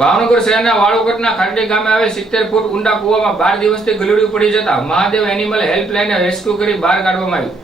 ભાવનગર શહેરના વાળુકટના ખાંડી ગામે આવેલ સિત્તેર ફૂટ ઊંડા કૂવામાં બાર દિવસથી ગલુડિયું પડી જતા મહાદેવ એનિમલ હેલ્પલાઇનને રેસ્ક્યુ કરી બહાર કાઢવામાં આવ્યું.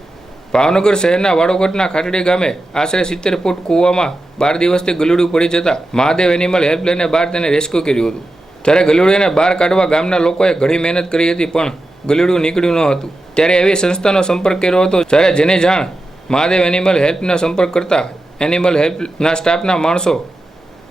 ભાવનગર શહેરના વાળોકટના ખાટડી ગામે આશરે સિત્તેર ફૂટ કૂવામાં બાર દિવસથી ગલુડિયું પડી જતા મહાદેવ એનિમલ હેલ્પલાઈને બહાર તેને રેસ્ક્યુ કર્યું હતું. ત્યારે ગલુડિયાને બહાર કાઢવા ગામના લોકોએ ઘણી મહેનત કરી હતી પણ ગલુડિયું નીકળ્યું ન હતું. ત્યારે એવી સંસ્થાનો સંપર્ક કર્યો હતો જ્યારે જેને જાણ મહાદેવ એનિમલ હેલ્પનો સંપર્ક કરતા એનિમલ હેલ્પના સ્ટાફના માણસો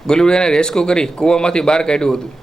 ગલુડિયાને રેસ્ક્યુ કરી કૂવામાંથી બહાર કાઢ્યું હતું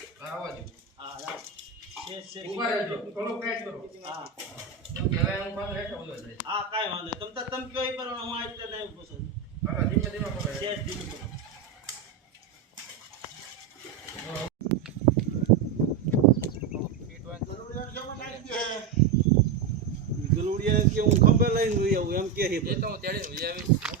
ગલુડિયા કે હું ખંભે લઈને લઈ આવું એમ કે છે. હા, ડોલું કરીને.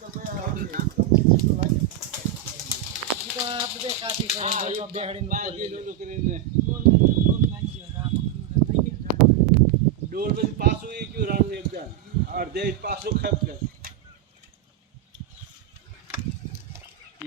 ડોલ પછી પાછું ઈ ગયું રાણું એકદમ. અડધે પાછું ખેપ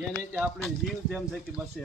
એને તે આપણે જીવ જેમ છે કે બસે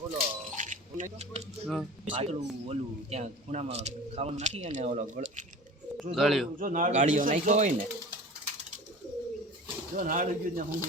ઓલો ઓલું ત્યાં ખૂણામાં ખાવાનું નાખી અને ઓલો ગાળીઓ નાખ્યો હોય ને? જો નાળ ને હું.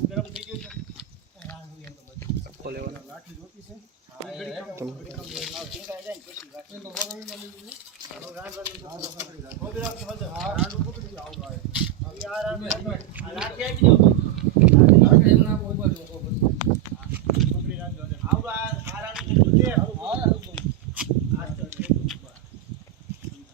ગરમ થઈ ગયું છે. રાંડું.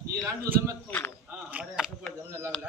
ઈ રાંડું તમે જ થોભો. હા. રાખી તમને લાગે.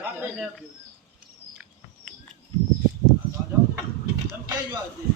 તમે ક્યાં જો આવતી?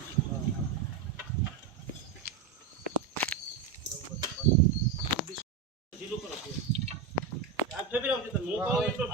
ઢીલું કરો. આ થોભી રાખજો તમે. હું એટલું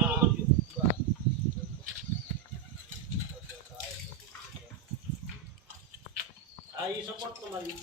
ઈ સપોર્ટ તમારી.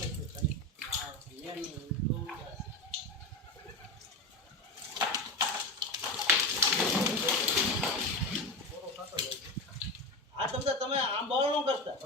આ તમને તમે આમ બળ ન કરતા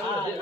હા, એ-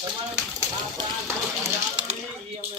તમારે આ પાંચ છ જાણો ને ઈ અમે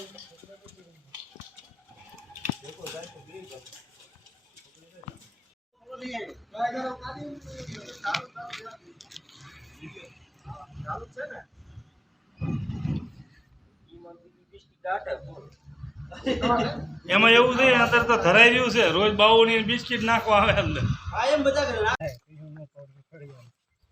એમાં એવું છે અત્યારે તો ધરાઈ રહ્યું છે. રોજ બાઉની બિસ્કિટ નાખવા આવે અંદર એમ બધા ના ના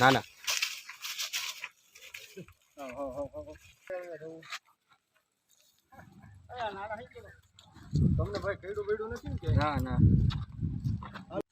ના ના.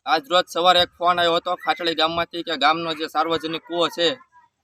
આજ રોજ સવારે એક ફોન આવ્યો હતો ખાટડી ગામમાંથી કે ગામનો જે સાર્વજનિક કૂવો છે,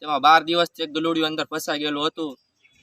તેમાં બાર દિવસથી એક ગલુડિયું અંદર ફસાઈ ગયેલું હતું.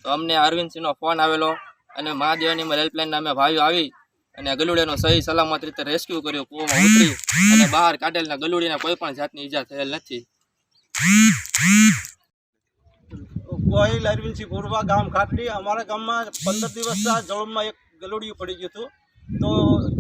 તો અમને અરવિંદસિંહનો ફોન આવેલો અને મહાદેવ એનિમલ હેલ્પલાઇનના અમે ભાઈઓ આવી અને ગલુડિયાનો સહી સલામત રીતે રેસ્ક્યુ કર્યો કૂવામાં ઉતરી અને બહાર કાઢેલના ગલુડીને કોઈ પણ જાતની ઈજા થયેલ નથી. ગોહિલ અરવિંદસિંહ ગોરવા ગામ ખાટલી અમારા ગામમાં પંદર દિવસના જળમાં એક ગલોડિયું પડી ગયું હતું. તો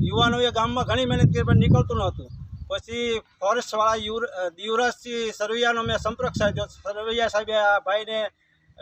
યુવાનોએ ગામમાં ઘણી મહેનત કરી, પણ નીકળતું નહોતું. પછી ફોરેસ્ટવાળા યુર યુવરાજસિંહ સરવૈયાનો મેં સંપર્ક સાધ્યો. સરવૈયા સાહેબે આ ભાઈને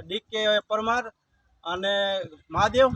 ડી કે પરમાર અને મહાદેવ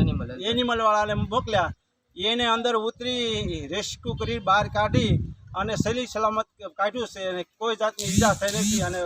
એનિમલ એનિમલવાળાને મોકલ્યા. એને અંદર ઉતરી રેસ્ક્યુ કરી, બહાર કાઢી અને સહેલી સલામત કાઢ્યું છે. અને કોઈ જાતની ઈજા થઈ નથી અને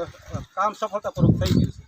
કામ સફળતાપૂર્વક થઈ ગયું છે.